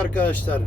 arkadaşlar.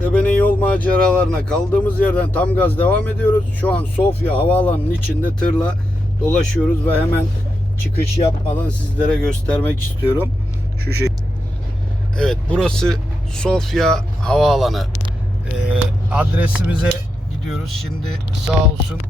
Göbe'nin yol maceralarına kaldığımız yerden tam gaz devam ediyoruz. Şu an Sofya havaalanının içinde tırla dolaşıyoruz ve hemen çıkış yapmadan sizlere göstermek istiyorum. Şu şey. Evet burası Sofya havaalanı. Ee, adresimize gidiyoruz. Şimdi sağ olsun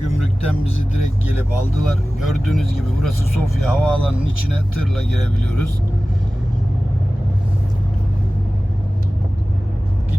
gümrükten bizi direkt gelip aldılar. Gördüğünüz gibi burası Sofya havaalanının içine tırla girebiliyoruz.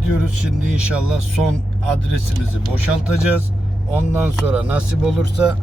Gidiyoruz şimdi inşallah son adresimizi boşaltacağız. Ondan sonra nasip olursa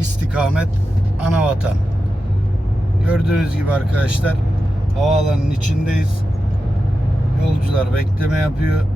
istikamet Anavatan. Gördüğünüz gibi arkadaşlar havaalanının içindeyiz. Yolcular bekleme yapıyor.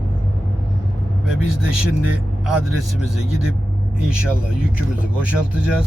Ve biz de şimdi adresimize gidip inşallah yükümüzü boşaltacağız.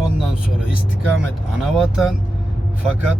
Ondan sonra istikamet Anavatan. Fakat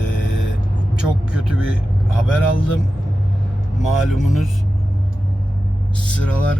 eee, çok kötü bir haber aldım. Malumunuz sıralar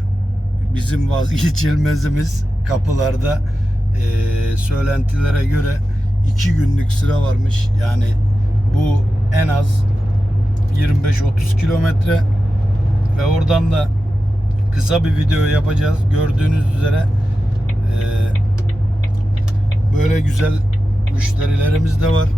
bizim vazgeçilmezimiz kapılarda eee, söylentilere göre iki günlük sıra varmış. Yani bu en az 25-30 kilometre ve oradan da kısa bir video yapacağız. Gördüğünüz üzere eee, böyle güzel müşterilerimiz de var.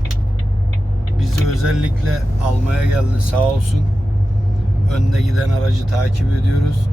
Bizi özellikle almaya geldi sağ olsun. Önde giden aracı takip ediyoruz.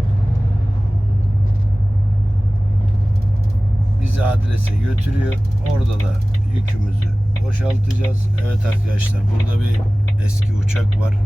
Bizi adrese götürüyor. Orada da yükümüzü boşaltacağız. Evet arkadaşlar burada bir eski uçak var.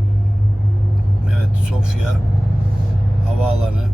Evet Sofya havaalanı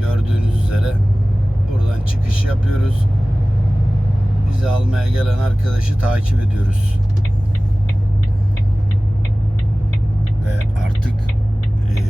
gördüğünüz üzere buradan çıkış yapıyoruz. Bizi almaya gelen arkadaşı takip ediyoruz. Ve artık eee,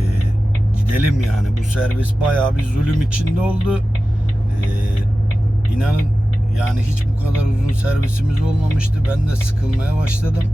gidelim yani. Bu servis bayağı bir zulüm içinde oldu. Eee inanın yani hiç bu kadar uzun servisimiz olmamıştı. Ben de sıkılmaya başladım.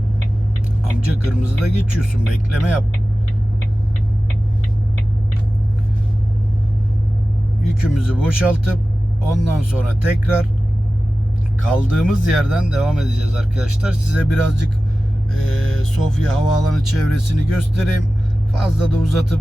Amca kırmızıda geçiyorsun bekleme yap. Yükümüzü boşaltıp ondan sonra tekrar kaldığımız yerden devam edeceğiz arkadaşlar. Size birazcık eee, Sofya Havaalanı çevresini göstereyim. Fazla da uzatıp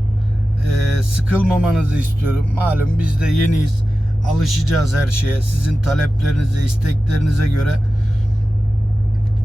eee, sıkılmamanızı istiyorum. Malum biz de yeniyiz. Alışacağız her şeye. Sizin taleplerinize, isteklerinize göre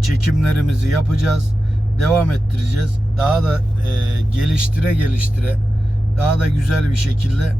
çekimlerimizi yapacağız. Devam ettireceğiz. Daha da eee, geliştire geliştire daha da güzel bir şekilde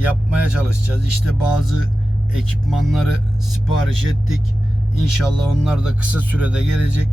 yapmaya çalışacağız. İşte bazı ekipmanları sipariş ettik. İnşallah onlar da kısa sürede gelecek.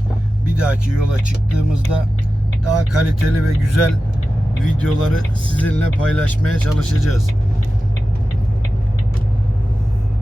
Bir dahaki yola çıktığımızda daha kaliteli ve güzel videoları sizinle paylaşmaya çalışacağız.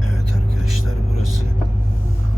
Evet arkadaşlar burası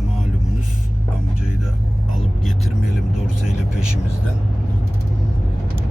malumunuz amcayı da alıp getirmeyelim dorseyle peşimizden.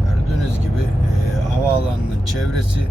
Gördüğünüz gibi e, havaalanının çevresi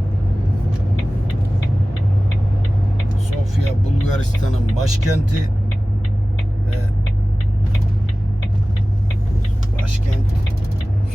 Sofya Bulgaristan'ın başkenti ve başkent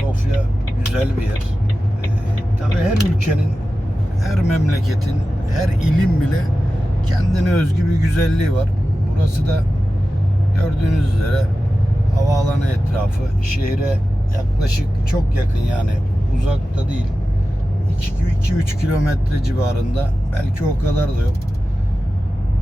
Sofya güzel bir yer. Ee, tabii her ülkenin, her memleketin, her ilim bile kendine özgü bir güzelliği var. Burası da gördüğünüz üzere havaalanı etrafı şehre yaklaşık çok yakın yani uzakta değil. 2-3 kilometre civarında belki o kadar da yok.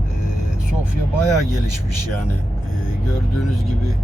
Ee, Sofya bayağı gelişmiş yani. Ee, gördüğünüz gibi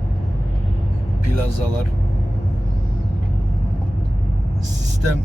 plazalar sistem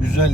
güzel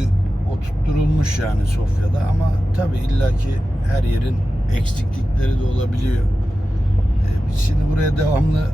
oturtturulmuş yani Sofya'da ama tabi illaki her yerin eksiklikleri de olabiliyor. Ee, biz şimdi buraya devamlı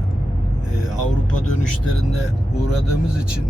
e, Avrupa dönüşlerinde uğradığımız için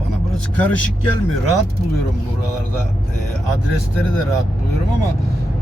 bana burası karışık gelmiyor. Rahat buluyorum buralarda. E, adresleri de rahat buluyorum ama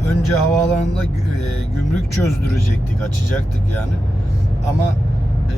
önce havaalanında e, gümrük çözdürecektik, açacaktık yani. Ama e,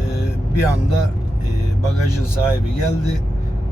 bir anda e, bagajın sahibi geldi.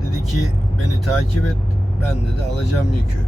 Dedi ki beni takip et. Ben dedi alacağım yükü.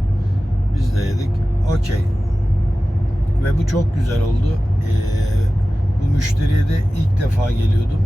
Biz de dedik okey. Ve bu çok güzel oldu. E, bu müşteriye de ilk defa geliyordum.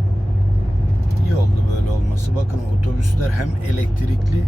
İyi oldu böyle olması. Bakın otobüsler hem elektrikli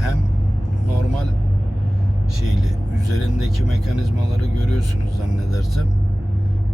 hem normal şeyli. Üzerindeki mekanizmaları görüyorsunuz zannedersem.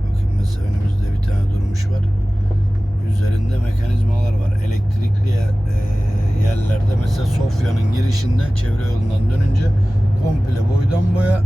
Bakın mesela önümüzde bir tane durmuş var. Üzerinde mekanizmalar var. Elektrikli e, Sofya'nın girişinde çevre yolundan dönünce komple boydan boya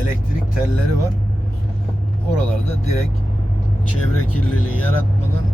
elektrik telleri var. Oralarda direkt çevre kirliliği yaratmadan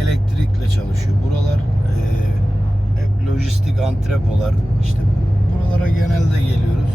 elektrikle çalışıyor. Buralar e, lojistik antrepolar. İşte buralara genelde geliyoruz.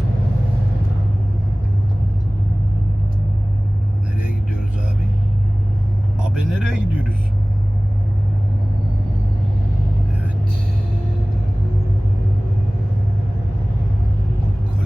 Nereye gidiyoruz abi? Abi nereye gidiyoruz?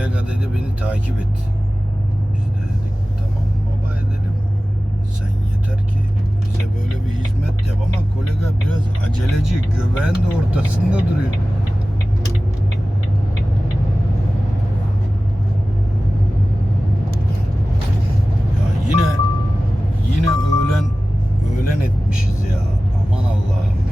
Kolega dedi beni takip et. Biz de dedik tamam baba edelim. Sen yeter ki bize böyle bir hizmet yap ama kolega biraz aceleci. Göbeğin de ortasında duruyor.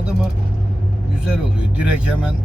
Olmadı mı güzel oluyor. Direkt hemen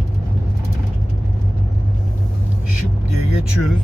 şıp diye geçiyoruz.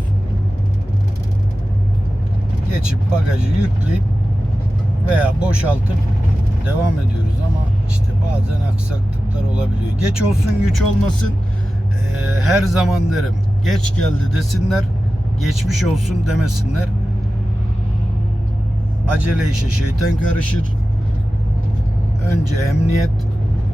Geçip bagajı yükleyip veya boşaltıp devam ediyoruz ama işte bazen aksaklıklar olabiliyor. Geç olsun güç olmasın eee, her zaman derim. Geç geldi desinler, geçmiş olsun demesinler. Acele işe şeytan karışır. Önce emniyet,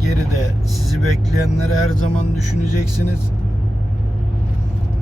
geride sizi bekleyenleri her zaman düşüneceksiniz.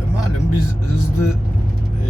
E, malum biz hızlı e,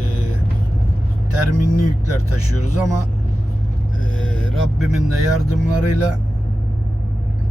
terminli yükler taşıyoruz ama e, Rabbimin de yardımlarıyla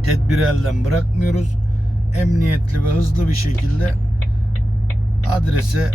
tedbiri elden bırakmıyoruz. Emniyetli ve hızlı bir şekilde adrese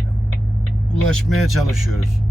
ulaşmaya çalışıyoruz.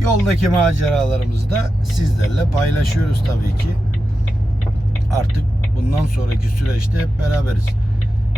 Yoldaki maceralarımızı da sizlerle paylaşıyoruz tabii ki. Artık bundan sonraki süreçte hep beraberiz.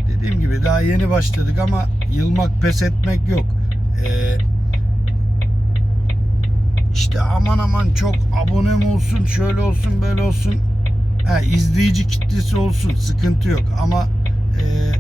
Dediğim gibi daha yeni başladık ama yılmak pes etmek yok. Ee, işte aman aman çok abonem olsun, şöyle olsun, böyle olsun. Ha, izleyici kitlesi olsun, sıkıntı yok. Ama e,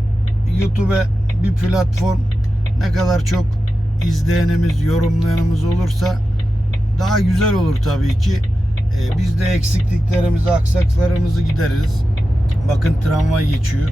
YouTube bir platform ne kadar çok izleyenimiz, yorumlayanımız olursa daha güzel olur tabii ki. E, biz de eksikliklerimizi, aksaklarımızı gideririz. Bakın tramvay geçiyor.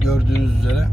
Gördüğünüz üzere.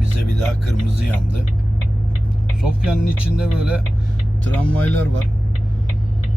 Bize bir daha kırmızı yandı. Sofya'nın içinde böyle tramvaylar var.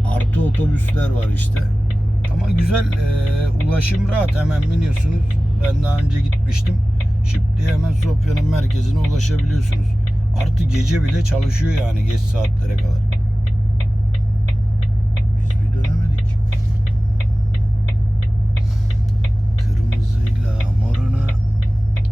Artı otobüsler var işte. Ama güzel e, ulaşım rahat hemen biniyorsunuz. Ben daha önce gitmiştim. Diye hemen Sofya'nın merkezine ulaşabiliyorsunuz. Artı gece bile çalışıyor yani geç saatlere kadar. Biz bir dönemedik. Kırmızıyla moruna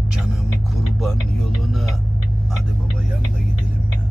canım kurban yoluna. Hadi baba yan da gidelim ya.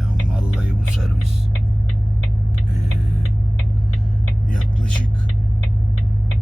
Ya vallahi bu servis ee, yaklaşık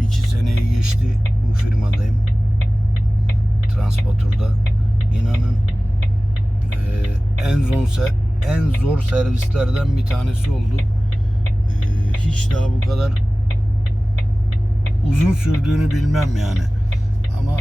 iki seneyi geçti bu firmadayım. Transporter'da. İnanın ee, en zor se- en zor servislerden bir tanesi oldu. Ee, hiç daha bu kadar uzun sürdüğünü bilmem yani. Ama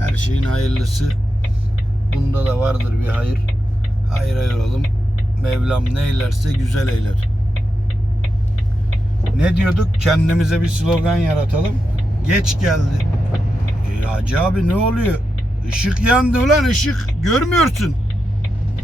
her şeyin hayırlısı bunda da vardır bir hayır. Hayır yoralım. Mevlam ne eylerse güzel eyler. Ne diyorduk? Kendimize bir slogan yaratalım. Geç geldi. E, Hacı abi ne oluyor? Işık yandı ulan ışık. Görmüyorsun.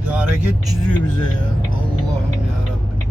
Bir hareket çiziyor bize ya. Allah'ım ya Rabbim.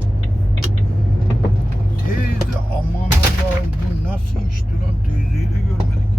Teyze aman Allah'ım bu nasıl işti lan teyzeyi de görmedik.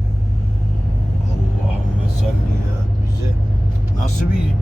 Allah'ım salli ya bize nasıl bir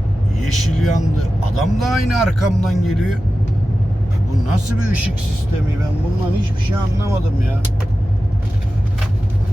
yeşil yandı. Adam da aynı arkamdan geliyor. Bu nasıl bir ışık sistemi ben bundan hiçbir şey anlamadım ya.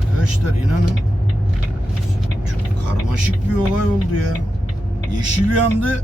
Arkadaşlar inanın çok karmaşık bir olay oldu ya. Yeşil yandı.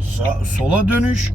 Sa- sola dönüş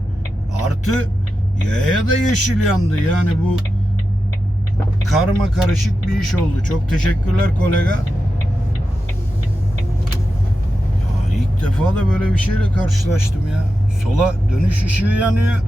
artı yaya da yeşil yandı. Yani bu karma karışık bir iş oldu. Çok teşekkürler kolega. Ya ilk defa da böyle bir şeyle karşılaştım ya. Sola dönüş ışığı yanıyor.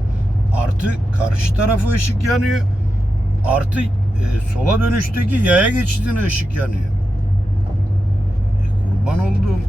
Artı karşı tarafı ışık yanıyor. Artı e, sola dönüşteki yaya geçidine ışık yanıyor. E, kurban olduğum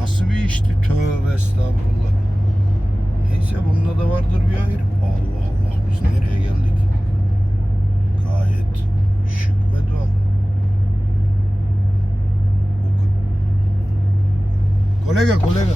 nasıl bir işti? Tövbe estağfurullah. Neyse bunda da vardır bir hayır. Allah biz nereye geldik? Gayet şık ve doğal. Kolega kolega.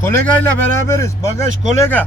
Kolegayla beraberiz. Bagaj kolega.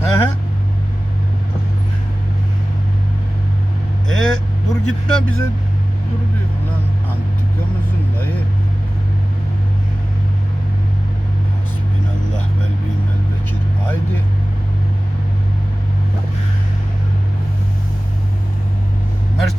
Hı hı. E dur gitme bize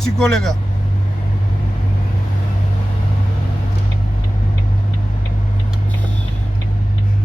Merci kolega.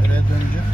Nereye döneceğim?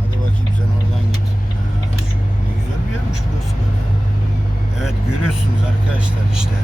Hadi bakayım sen oradan git. Ha, şu, ne güzel bir yermiş burası böyle. Evet görüyorsunuz arkadaşlar işte.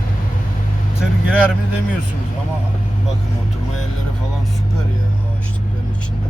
Tır girer mi demiyorsunuz ama bakın oturma yerleri falan süper ya ağaçlıkların içinde.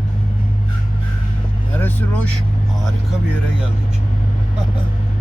Neresi Roş? Harika bir yere geldik.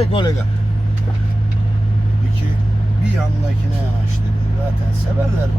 Okey kolega. İki bir yandakine yanaş dedi. Zaten severler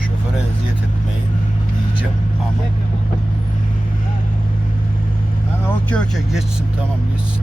şoföre eziyet etmeyi diyeceğim ama ha okey okey geçsin tamam geçsin.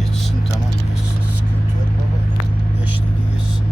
Geçsin tamam geçsin sıkıntı yok baba. Geç dedi geçsin.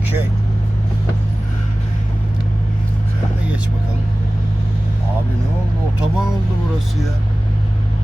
Okey. Sen de geç bakalım. Abi ne oldu? Otoban oldu burası ya.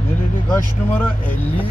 Ne dedi? Kaç numara? 50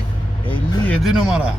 57 numara.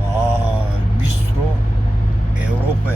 Vay, bistro Avrupa.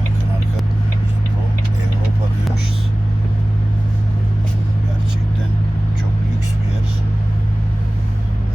Bakın arka bistro Avrupa demişiz. Gerçekten çok lüks bir yer.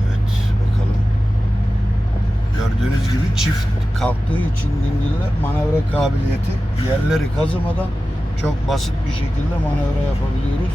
Evet, bakalım. Gördüğünüz gibi çift kalktığı için dingiller manevra kabiliyeti yerleri kazımadan çok basit bir şekilde manevra yapabiliyoruz.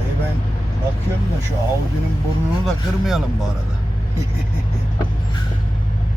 E ben bakıyorum da şu Audi'nin burnunu da kırmayalım bu arada.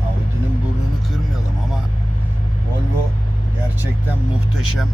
Audi'nin burnunu kırmayalım ama Volvo gerçekten muhteşem.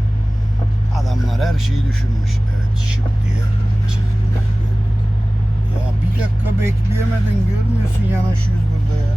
Adamlar her şeyi düşünmüş. Evet şıp diye. Ya bir dakika bekleyemedin görmüyorsun yanaşıyoruz burada ya.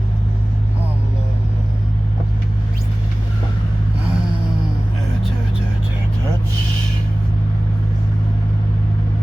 Allah Allah. Evet evet evet evet evet.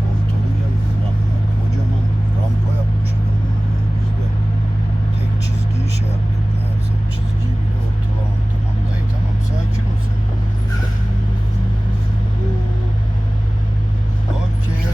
Ortalı geldi adamlar. Kocaman rampa yapmış adamlar ya. Biz de tek çizgiyi şey yaptık. Meğerse çizgiyi bile ortalamam. Tamam dayı tamam sakin ol sen. Okey.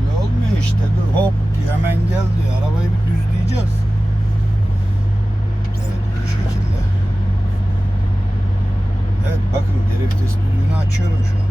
Öyle olmuyor işte. Dur hop diye hemen gel diyor. Arabayı bir düzleyeceğiz. Evet bu şekilde. Evet bakın geri vites düdüğünü açıyorum şu an.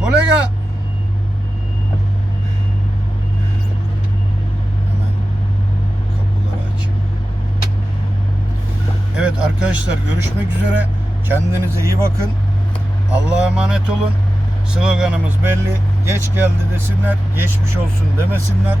Kolega! Hemen kapıları açayım. Evet arkadaşlar görüşmek üzere. Kendinize iyi bakın. Allah'a emanet olun. Sloganımız belli. Geç geldi desinler, geçmiş olsun demesinler.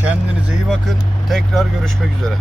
Kendinize iyi bakın. Tekrar görüşmek üzere.